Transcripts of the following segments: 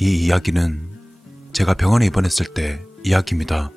이 이야기는 제가 병원에 입원했을 때 이야기입니다.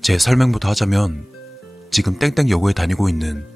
제 설명부터 하자면 지금 땡땡 여고에 다니고 있는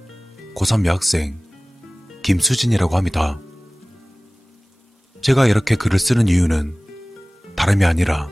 고3 여학생 김수진이라고 합니다. 제가 이렇게 글을 쓰는 이유는 다름이 아니라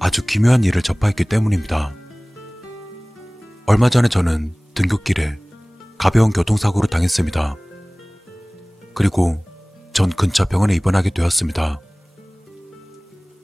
아주 기묘한 일을 접하였기 때문입니다. 얼마 전에 저는 등굣길에 가벼운 교통사고를 당했습니다. 그리고 전 근처 병원에 입원하게 되었습니다.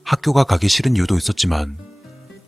학교가 가기 싫은 이유도 있었지만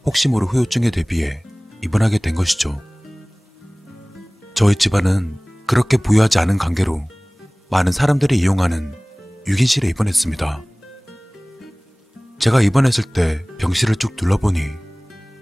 혹시 모를 후유증에 대비해 입원하게 된 것이죠. 저희 집안은 그렇게 부유하지 않은 관계로 많은 사람들이 이용하는 6인실에 입원했습니다. 제가 입원했을 때 병실을 쭉 둘러보니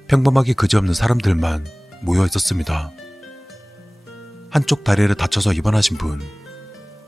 평범하게 그지없는 사람들만 모여 있었습니다. 한쪽 다리를 다쳐서 입원하신 분,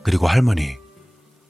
그리고 할머니,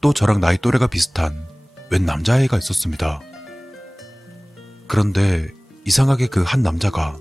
또 저랑 나이 또래가 비슷한 웬 남자아이가 있었습니다. 그런데 이상하게 그 한 남자가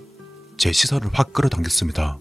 제 시선을 확 끌어당겼습니다.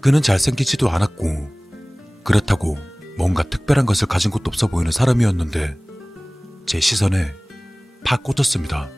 그는 잘생기지도 않았고, 그렇다고 뭔가 특별한 것을 가진 것도 없어 보이는 사람이었는데, 제 시선에 팍 꽂혔습니다.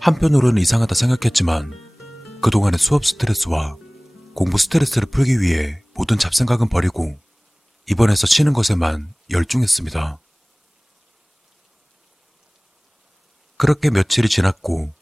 한편으로는 이상하다 생각했지만, 그동안의 수업 스트레스와 공부 스트레스를 풀기 위해 모든 잡생각은 버리고 입원해서 쉬는 것에만 열중했습니다. 그렇게 며칠이 지났고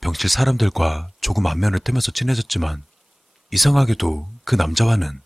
병실 사람들과 조금 안면을 트면서 친해졌지만 이상하게도 그 남자와는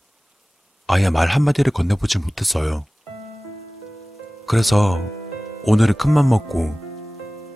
아예 말 한마디를 건네보질 못했어요. 그래서 오늘은 큰맘 먹고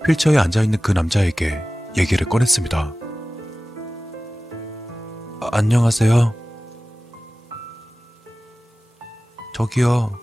휠체어에 앉아있는 그 남자에게 얘기를 꺼냈습니다. 아, 안녕하세요. 저기요.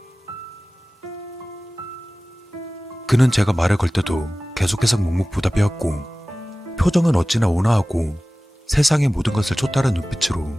그는 제가 말을 걸 때도 계속해서 묵묵부답이었고 표정은 어찌나 온화하고 세상의 모든 것을 촉달한 눈빛으로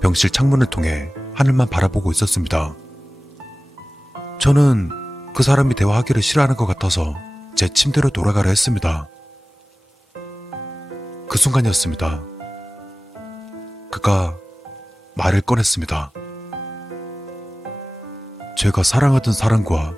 병실 창문을 통해 하늘만 바라보고 있었습니다. 저는 그 사람이 대화하기를 싫어하는 것 같아서 제 침대로 돌아가려 했습니다. 그 순간이었습니다. 그가 말을 꺼냈습니다. 제가 사랑하던 사람과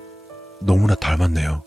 너무나 닮았네요.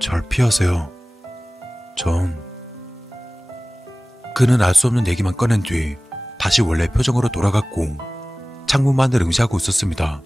절 피하세요. 전 그는 알 수 없는 얘기만 꺼낸 뒤 다시 원래 표정으로 돌아갔고 창문만을 응시하고 있었습니다.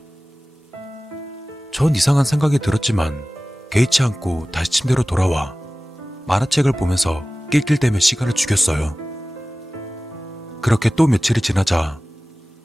전 이상한 생각이 들었지만 개의치 않고 다시 침대로 돌아와 만화책을 보면서 낄낄대며 시간을 죽였어요. 그렇게 또 며칠이 지나자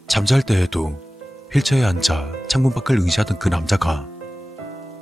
잠잘 때에도 휠체어에 앉아 창문 밖을 응시하던 그 남자가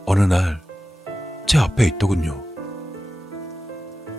어느 날 제 앞에 있더군요.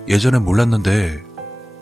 예전엔 몰랐는데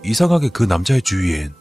이상하게 그 남자의 주위엔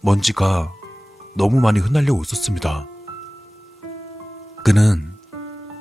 먼지가 너무 많이 흩날려 있었습니다. 그는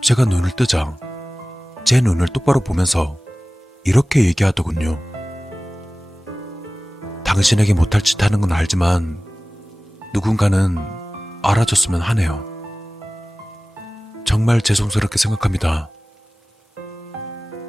제가 눈을 뜨자 제 눈을 똑바로 보면서 이렇게 얘기하더군요. 당신에게 못할 짓 하는 건 알지만 누군가는 알아줬으면 하네요. 정말 죄송스럽게 생각합니다.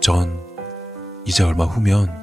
전 이제 얼마 후면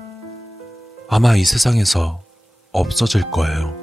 아마 이 세상에서 없어질 거예요.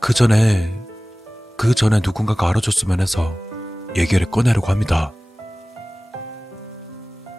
그 전에, 그 전에 누군가가 알아줬으면 해서 얘기를 꺼내려고 합니다.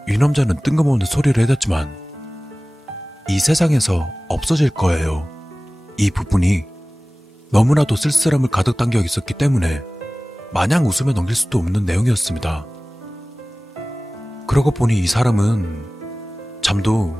이 남자는 뜬금없는 소리를 해댔지만 이 세상에서 없어질 거예요. 이 부분이 너무나도 쓸쓸함을 가득 담겨 있었기 때문에 마냥 웃으며 넘길 수도 없는 내용이었습니다. 그러고 보니 이 사람은 잠도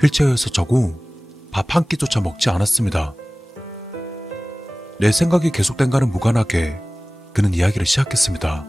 휠체어에서 자고 밥 한 끼조차 먹지 않았습니다. 내 생각이 계속된가는 무관하게 그는 이야기를 시작했습니다.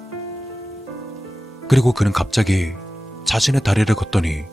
그리고 그는 갑자기 자신의 다리를 걷더니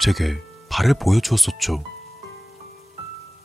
제게 발을 보여주었었죠.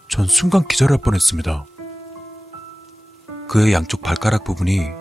전 순간 기절할 뻔했습니다. 그의 양쪽 발가락 부분이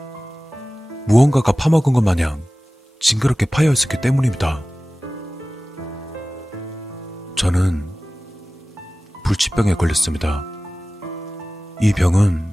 무언가가 파먹은 것 마냥 징그럽게 파여 있었기 때문입니다. 저는 불치병에 걸렸습니다. 이 병은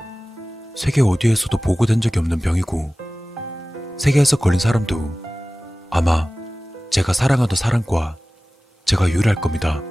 세계 어디에서도 보고된 적이 없는 병이고, 세계에서 걸린 사람도 아마 제가 사랑하던 사람과 제가 유일할 겁니다.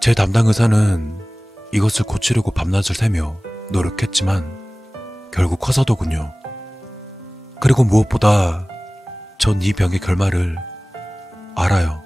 제 담당 의사는 이것을 고치려고 밤낮을 새며 노력했지만 결국 커서더군요. 그리고 무엇보다 전 이 병의 결말을 알아요.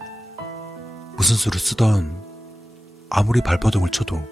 무슨 수를 쓰던 아무리 발버둥을 쳐도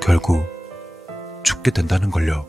결국 죽게 된다는 걸요.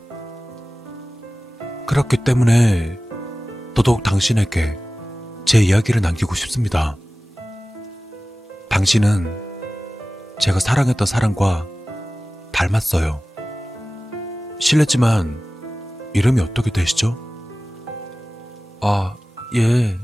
그렇기 때문에 더더욱 당신에게 제 이야기를 남기고 싶습니다. 당신은 제가 사랑했던 사람과 닮았어요. 실례지만 이름이 어떻게 되시죠? 아, 예.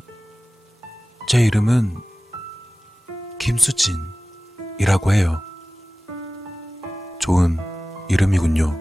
제 이름은 김수진이라고 해요. 좋은 이름이군요.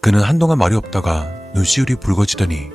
그는 한동안 말이 없다가 눈시울이 붉어지더니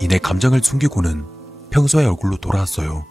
이내 감정을 숨기고는 평소의 얼굴로 돌아왔어요.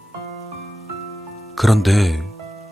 그런데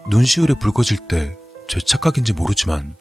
눈시울이 붉어질 때 제 착각인지 모르지만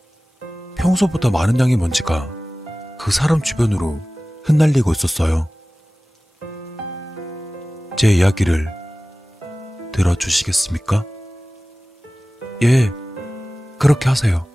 평소보다 많은 양의 먼지가 그 사람 주변으로 흩날리고 있었어요. 제 이야기를 들어주시겠습니까? 예, 그렇게 하세요.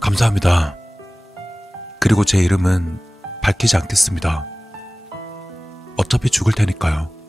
감사합니다. 그리고 제 이름은 밝히지 않겠습니다. 어차피 죽을 테니까요.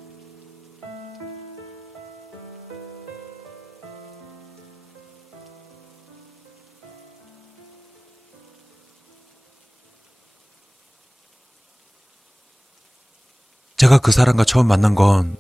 제가 그 사람과 처음 만난 건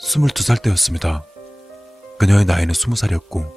22살 때였습니다. 그녀의 나이는 20살이었고,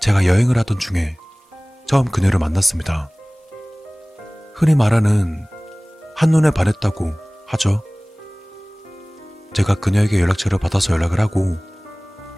제가 여행을 하던 중에 처음 그녀를 만났습니다. 흔히 말하는 한눈에 반했다고 하죠. 제가 그녀에게 연락처를 받아서 연락을 하고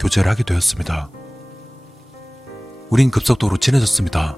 교제를 하게 되었습니다. 우린 급속도로 친해졌습니다.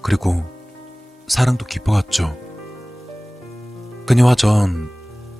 그리고 사랑도 깊어갔죠. 그녀와 전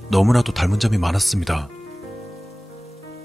너무나도 닮은 점이 많았습니다.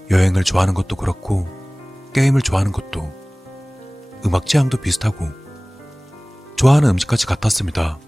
여행을 좋아하는 것도 그렇고, 게임을 좋아하는 것도, 음악 취향도 비슷하고, 좋아하는 음식까지 같았습니다.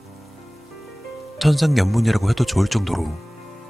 천생연분이라고 해도 좋을 정도로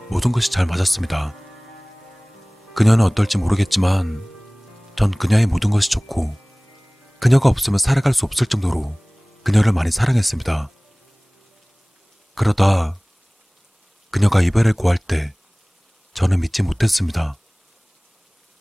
모든 것이 잘 맞았습니다. 그녀는 어떨지 모르겠지만, 전 그녀의 모든 것이 좋고, 그녀가 없으면 살아갈 수 없을 정도로 그녀를 많이 사랑했습니다. 그러다 그녀가 이별을 고할 때 저는 믿지 못했습니다.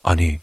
아니,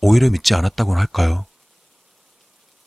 오히려 믿지 않았다고는 할까요?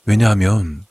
왜냐하면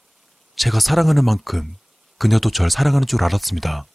제가 사랑하는 만큼 그녀도 절 사랑하는 줄 알았습니다.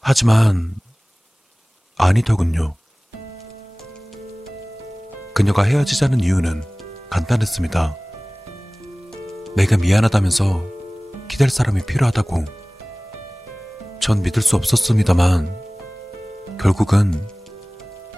하지만 아니더군요. 그녀가 헤어지자는 이유는 간단했습니다. 내가 미안하다면서 기댈 사람이 필요하다고 전 믿을 수 없었습니다만 결국은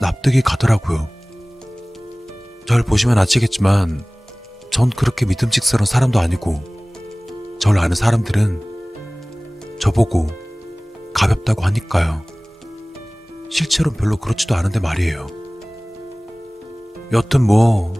납득이 가더라고요. 절 보시면 아시겠지만 전 그렇게 믿음직스러운 사람도 아니고 절 아는 사람들은 저보고 가볍다고 하니까요. 실제로는 별로 그렇지도 않은데 말이에요. 여튼 뭐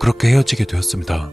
그렇게 헤어지게 되었습니다.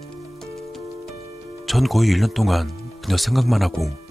전 거의 1년 동안 그녀 생각만 하고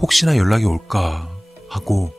혹시나 연락이 올까 하고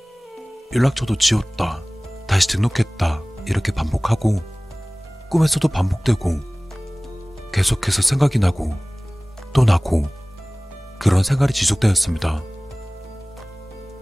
연락처도 지웠다, 다시 등록했다, 이렇게 반복하고 꿈에서도 반복되고 계속해서 생각이 나고 또 나고 그런 생활이 지속되었습니다.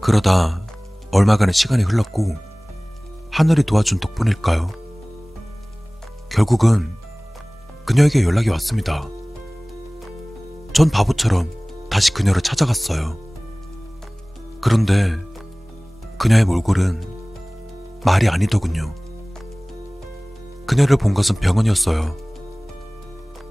그러다 얼마간의 시간이 흘렀고 하늘이 도와준 덕분일까요? 결국은 그녀에게 연락이 왔습니다. 전 바보처럼 다시 그녀를 찾아갔어요. 그런데 그녀의 몰골은 말이 아니더군요. 그녀를 본 것은 병원이었어요.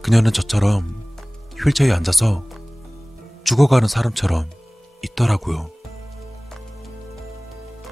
그녀는 저처럼 휠체어에 앉아서 죽어가는 사람처럼 있더라고요.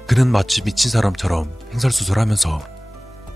그는 마치 미친 사람처럼 행설수설하면서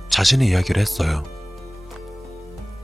자신의 이야기를 했어요.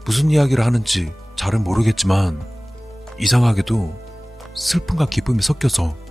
무슨 이야기를 하는지 잘은 모르겠지만 이상하게도 슬픔과 기쁨이 섞여서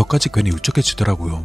저까지 괜히 울적해지더라고요.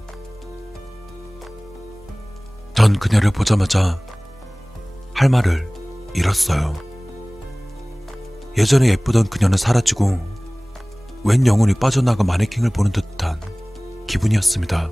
전 그녀를 보자마자 할 말을 잃었어요. 예전에 예쁘던 그녀는 사라지고 웬 영혼이 빠져나가 마네킹을 보는 듯한 기분이었습니다.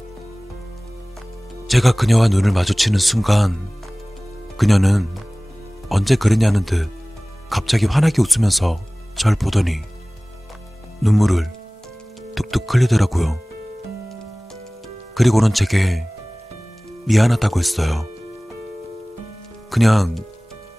제가 그녀와 눈을 마주치는 순간 그녀는 언제 그랬냐는 듯 갑자기 환하게 웃으면서 절 보더니 눈물을 뚝뚝 흘리더라고요. 그리고는 제게 미안하다고 했어요. 그냥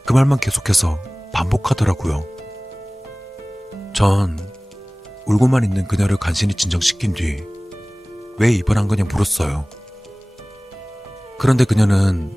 그 말만 계속해서 반복하더라고요. 전 울고만 있는 그녀를 간신히 진정시킨 뒤 왜 입원한 거냐 물었어요. 그런데 그녀는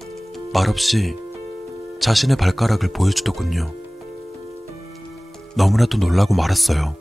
말없이 자신의 발가락을 보여주더군요. 너무나도 놀라고 말았어요.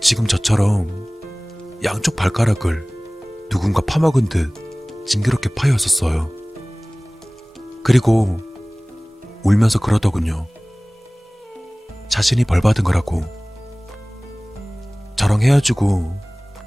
지금 저처럼 양쪽 발가락을 누군가 파먹은 듯 징그럽게 파였었어요. 그리고 울면서 그러더군요. 자신이 벌받은 거라고. 저랑 헤어지고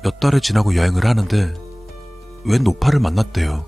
몇 달을 지나고 여행을 하는데 웬 노파를 만났대요.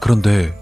그런데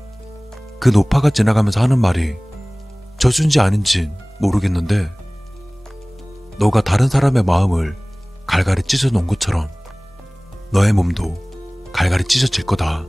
그 노파가 지나가면서 하는 말이 저준지 아닌지 모르겠는데 너가 다른 사람의 마음을 갈갈이 찢어 놓은 것처럼 너의 몸도 갈갈이 찢어질 거다.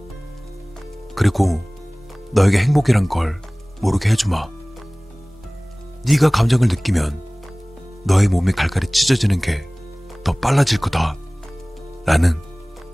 그리고 너에게 행복이란 걸 모르게 해주마. 네가 감정을 느끼면 너의 몸이 갈갈이 찢어지는 게 더 빨라질 거다. 라는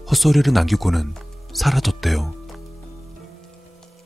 헛소리를 남기고는 사라졌대요.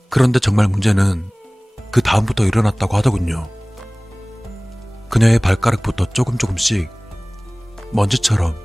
그런데 정말 문제는 그 다음부터 일어났다고 하더군요. 그녀의 발가락부터 조금 조금씩 먼지처럼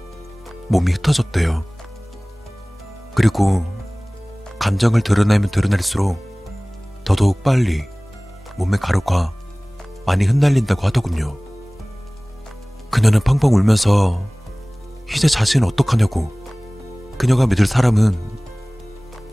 몸이 흩어졌대요. 그리고 감정을 드러내면 드러낼수록 더더욱 빨리 몸의 가루가 많이 흩날린다고 하더군요. 그녀는 펑펑 울면서 이제 자신은 어떡하냐고 그녀가 믿을 사람은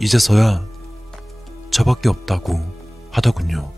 이제서야 저밖에 없다고 하더군요.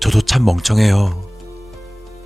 저도 참 멍청해요.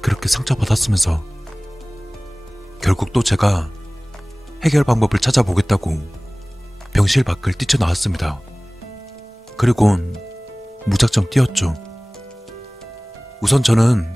그렇게 상처받았으면서 결국 또 제가 해결 방법을 찾아보겠다고 병실 밖을 뛰쳐나왔습니다. 그리곤 무작정 뛰었죠. 우선 저는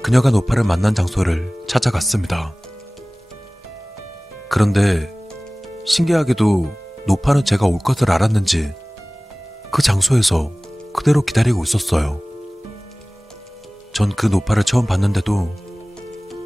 그녀가 노파를 만난 장소를 찾아갔습니다. 그런데 신기하게도 노파는 제가 올 것을 알았는지 그 장소에서 그대로 기다리고 있었어요. 전 그 노파를 처음 봤는데도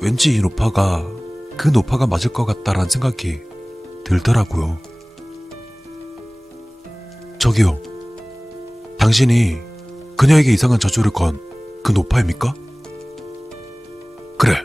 왠지 이 노파가 그 노파가 맞을 것 같다라는 생각이 들더라고요. 저기요. 당신이 그녀에게 이상한 저주를 건 그 노파입니까? 그래.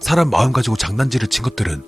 사람 마음 가지고 장난질을 친 것들은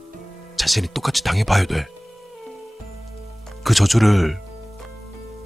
자신이 똑같이 당해봐야 돼. 그 저주를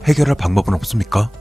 해결할 방법은 없습니까?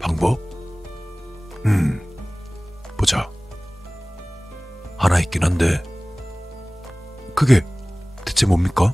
방법? 음, 대체 뭡니까?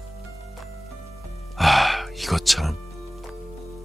아, 이거 참.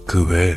그 외에,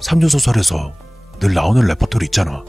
삼류소설에서 늘 나오는 레퍼토리 있잖아.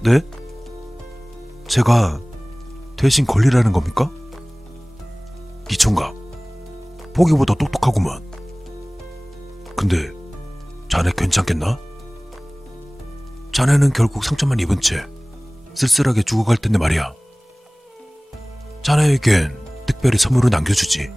네? 제가 대신 걸리라는 겁니까? 이 총각, 보기보다 똑똑하구만. 근데 자네 괜찮겠나? 자네는 결국 상처만 입은 채 쓸쓸하게 죽어갈 텐데 말이야. 자네에겐 특별히 선물을 남겨주지.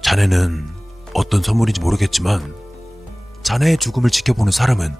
자네는 어떤 선물인지 모르겠지만 자네의 죽음을 지켜보는 사람은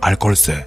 알 걸세.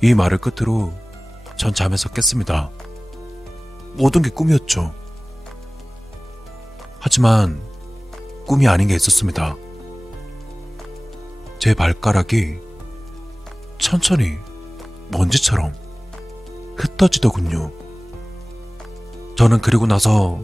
이 말을 끝으로 전 잠에서 깼습니다. 모든 게 꿈이었죠. 하지만 꿈이 아닌 게 있었습니다. 제 발가락이 천천히 먼지처럼 흩어지더군요. 저는 그리고 나서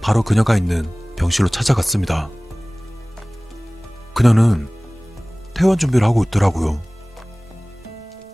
바로 그녀가 있는 병실로 찾아갔습니다. 그녀는 퇴원 준비를 하고 있더라고요.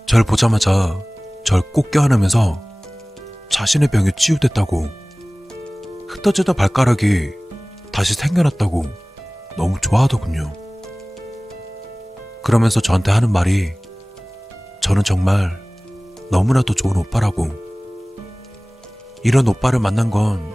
절 보자마자 절 꼭 껴안으면서 자신의 병이 치유됐다고 흩어지던 발가락이 다시 생겨났다고 너무 좋아하더군요. 그러면서 저한테 하는 말이 저는 정말 너무나도 좋은 오빠라고 이런 오빠를 만난 건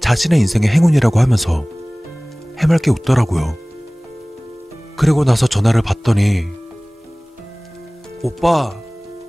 자신의 인생의 행운이라고 하면서 해맑게 웃더라고요. 그리고 나서 전화를 받더니 오빠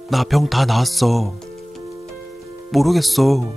나 병 다 나았어. 모르겠어.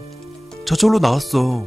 저절로 나왔어.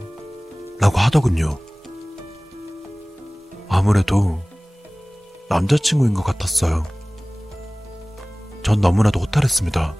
라고 하더군요. 아무래도 남자친구인 것 같았어요. 전 너무나도 호탈했습니다.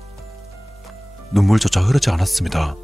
눈물조차 흐르지 않았습니다.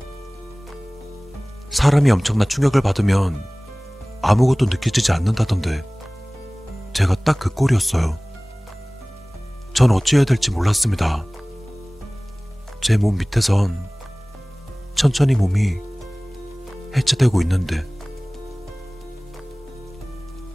사람이 엄청난 충격을 받으면 아무것도 느껴지지 않는다던데 제가 딱 그 꼴이었어요. 전 어찌해야 될지 몰랐습니다. 제 몸 밑에선 천천히 몸이 해체되고 있는데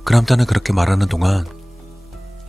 그 남자는 그렇게 말하는 동안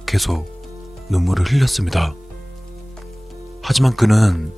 계속 눈물을 흘렸습니다. 하지만 그는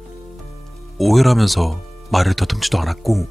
오열하면서 말을 더듬지도 않았고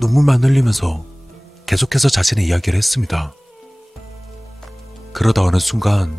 눈물만 흘리면서 계속해서 자신의 이야기를 했습니다. 그러다 어느 순간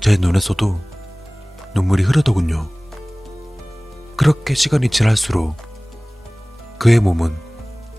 제 눈에서도 눈물이 흐르더군요. 그렇게 시간이 지날수록 그의 몸은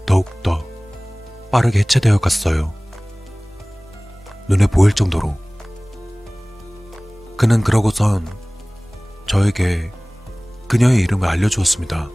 더욱더 빠르게 해체되어 갔어요. 눈에 보일 정도로. 그는 그러고선 저에게 그녀의 이름을 알려주었습니다.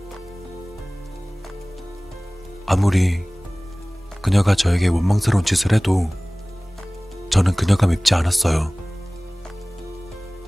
아무리 그녀가 저에게 원망스러운 짓을 해도 저는 그녀가 밉지 않았어요.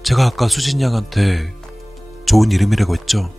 제가 아까 수진 양한테 좋은 이름이라고 했죠.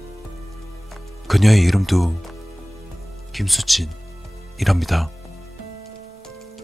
그녀의 이름도 김수진이랍니다.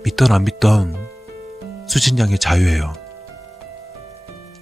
믿던 안 믿던 수진 양의 자유예요.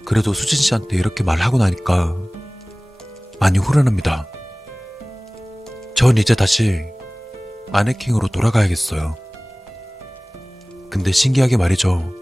그래도 수진 씨한테 이렇게 말하고 나니까 많이 후련합니다. 전 이제 다시 마네킹으로 돌아가야겠어요. 근데 신기하게 말이죠.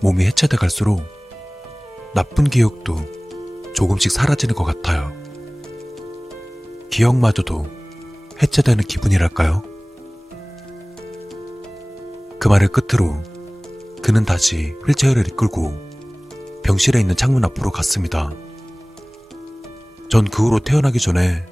몸이 해체돼 갈수록 나쁜 기억도 조금씩 사라지는 것 같아요. 기억마저도 해체되는 기분이랄까요? 그 말을 끝으로 그는 다시 휠체어를 이끌고 병실에 있는 창문 앞으로 갔습니다. 전 그 후로 태어나기 전에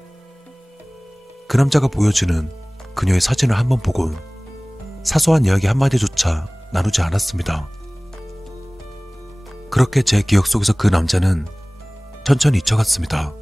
그 남자가 보여주는 그녀의 사진을 한 번 보곤 사소한 이야기 한마디조차 나누지 않았습니다. 그렇게 제 기억 속에서 그 남자는 천천히 잊혀갔습니다.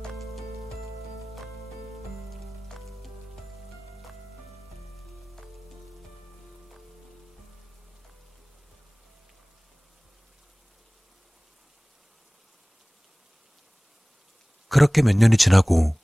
그렇게 몇 년이 지나고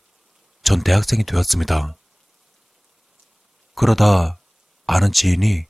전 대학생이 되었습니다. 그러다 아는 지인이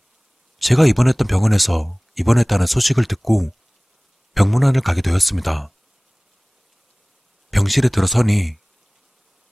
제가 입원했던 병원에서 입원했다는 소식을 듣고 병문안을 가게 되었습니다. 병실에 들어서니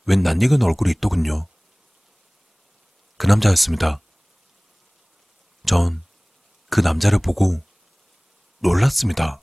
웬 낯익은 얼굴이 있더군요. 그 남자였습니다. 전 그 남자를 보고 놀랐습니다.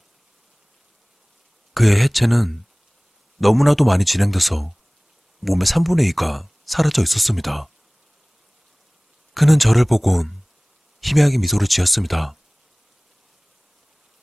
그의 해체는 너무나도 많이 진행돼서 몸의 3분의 2가 사라져 있었습니다. 그는 저를 보곤 희미하게 미소를 지었습니다.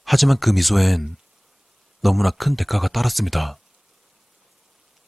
하지만 그 미소엔 너무나 큰 대가가 따랐습니다.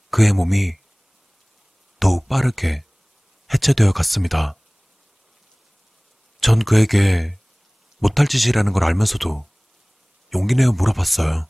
그의 몸이 더욱 빠르게 해체되어 갔습니다. 전 그에게 못할 짓이라는 걸 알면서도 용기 내어 물어봤어요.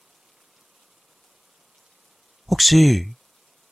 혹시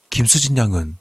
김수진 양은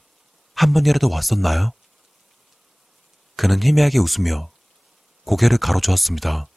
한 번이라도 왔었나요? 그는 희미하게 웃으며 고개를 가로저었습니다.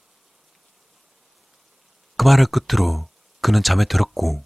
그 말을 끝으로 그는 잠에 들었고,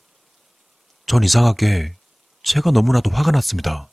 전 이상하게 제가 너무나도 화가 났습니다.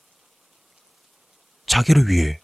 자기를 위해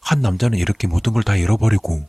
한 남자는 이렇게 모든 걸 다 잃어버리고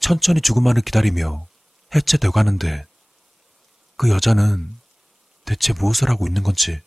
천천히 죽음만을 기다리며 해체되어 가는데 그 여자는 대체 무엇을 하고 있는 건지.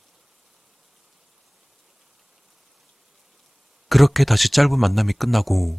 그렇게 다시 짧은 만남이 끝나고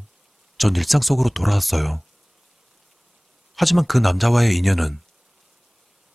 전 일상 속으로 돌아왔어요. 하지만 그 남자와의 인연은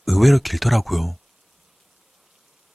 의외로 길더라고요.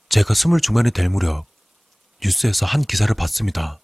제가 스물 중반이 될 무렵 뉴스에서 한 기사를 봤습니다.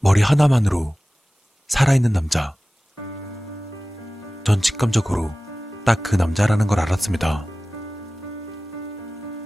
머리 하나만으로 살아있는 남자. 전 직감적으로 딱 그 남자라는 걸 알았습니다.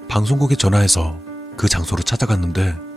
방송국에 전화해서 그 장소로 찾아갔는데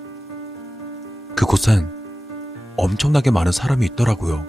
그곳엔 엄청나게 많은 사람이 있더라고요.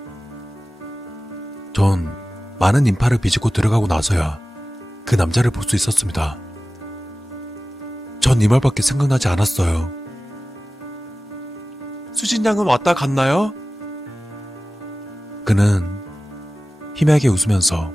전 많은 인파를 비집고 들어가고 나서야 그 남자를 볼 수 있었습니다. 전 이 말밖에 생각나지 않았어요. 수진 양은 왔다 갔나요? 그는 희미하게 웃으면서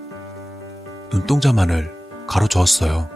눈동자만을 가로저었어요.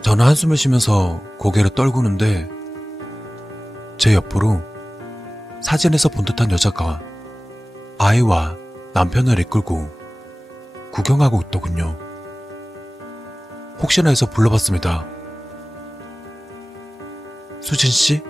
저는 한숨을 쉬면서 고개를 떨구는데 제 옆으로 사진에서 본 듯한 여자가 아이와 남편을 이끌고 구경하고 있더군요. 혹시나 해서 불러봤습니다. 수진 씨?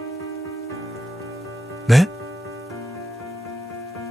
네?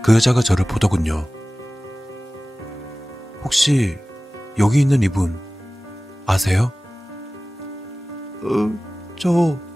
그 여자가 저를 보더군요. 혹시 여기 있는 이분 아세요? 어, 저, 저,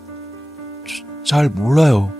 잘 몰라요.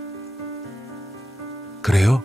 그래요?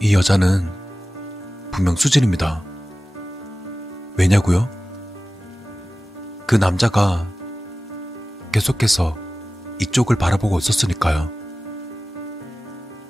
이 여자는 분명 수진입니다. 왜냐고요? 그 남자가 계속해서 이쪽을 바라보고 있었으니까요.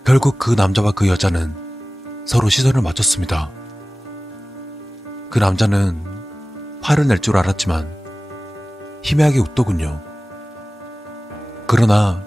결국 그 남자와 그 여자는 서로 시선을 맞췄습니다. 그 남자는 화를 낼 줄 알았지만 희미하게 웃더군요. 그러나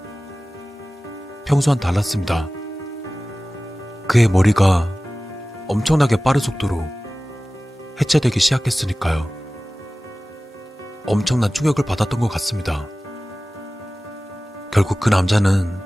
평소와는 달랐습니다. 그의 머리가 엄청나게 빠른 속도로 해체되기 시작했으니까요. 엄청난 충격을 받았던 것 같습니다. 결국 그 남자는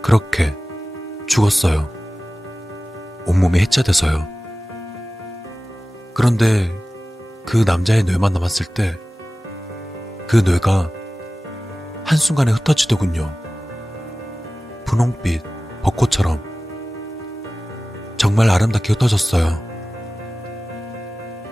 그렇게 죽었어요. 온몸이 해체돼서요. 그런데 그 남자의 뇌만 남았을 때 그 뇌가 한순간에 흩어지더군요. 분홍빛 벚꽃처럼 정말 아름답게 흩어졌어요.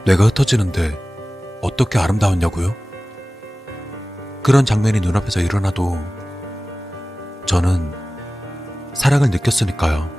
뇌가 흩어지는데 어떻게 아름다웠냐고요? 그런 장면이 눈앞에서 일어나도 저는 사랑을 느꼈으니까요.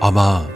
아마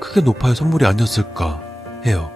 크게 높아의 선물이 아니었을까 해요.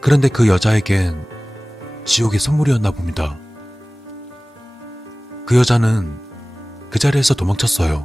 그런데 그 여자에겐 지옥의 선물이었나 봅니다. 그 여자는 그 자리에서 도망쳤어요.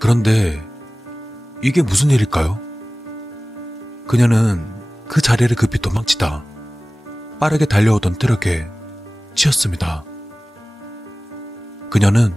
그런데 이게 무슨 일일까요? 그녀는 그 자리를 급히 도망치다 빠르게 달려오던 트럭에 치였습니다. 그녀는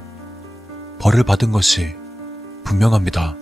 벌을 받은 것이 분명합니다.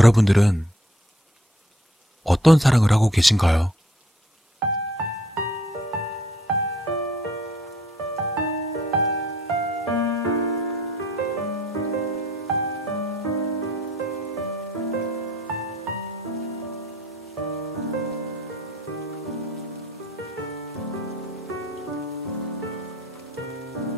여러분들은 어떤 사랑을 하고 계신가요?